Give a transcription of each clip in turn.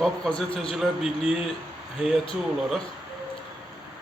GAP Gazeteciler Birliği heyeti olarak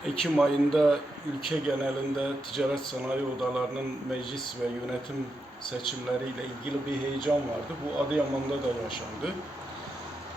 Ekim ayında ülke genelinde ticaret sanayi odalarının meclis ve yönetim seçimleriyle ilgili bir heyecan vardı. Bu Adıyaman'da da yaşandı.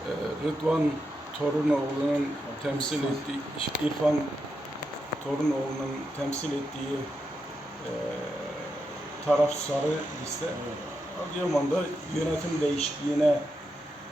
Ee, Rıdvan Torunoğlu'nun temsil ettiği, İrfan Torunoğlu'nun temsil ettiği e, taraf sarı liste Adıyaman'da yönetim değişikliğine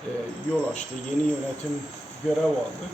e, yol açtı. Yeni yönetim görev aldı.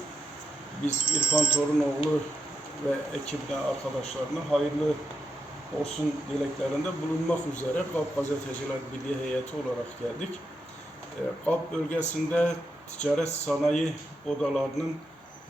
Biz İrfan Torunoğlu ve ekibine, arkadaşlarına hayırlı olsun dileklerinde bulunmak üzere GAP Gazeteciler Birliği heyeti olarak geldik. E, GAP bölgesinde ticaret sanayi odalarının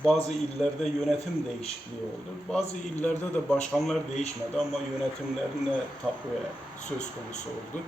bazı illerde yönetim değişikliği oldu. Bazı illerde de başkanlar değişmedi ama yönetimlerine takviye söz konusu oldu.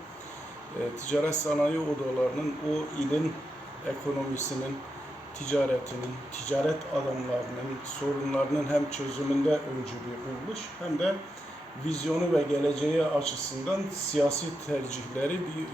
E, ticaret sanayi odalarının o ilin ekonomisinin, ticaretinin, ticaret adamlarının sorunlarının hem çözümünde öncü bir kuruluş hem de vizyonu ve geleceği açısından siyasi tercihleri bir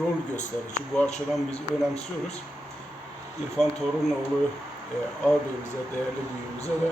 rol gösterici. Bu açıdan biz önemsiyoruz. İrfan Torunoğlu e, ağabeyimize, değerli büyüğümüze de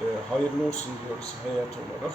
e, hayırlı olsun diyoruz heyet olarak.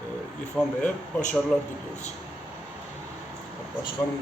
E, İrfan Bey'e başarılar diliyoruz. Başkanım.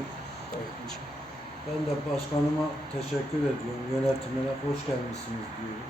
Ben de başkanıma teşekkür ediyorum. Yönetimine hoş gelmişsiniz diyorum.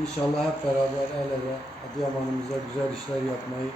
İnşallah hep beraber el ele Adıyaman'ımıza güzel işler yapmayı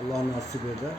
Allah nasip eder.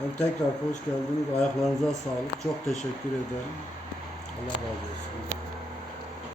Ben tekrar hoş geldiniz. Ayaklarınıza sağlık. Çok teşekkür ederim. Allah razı olsun.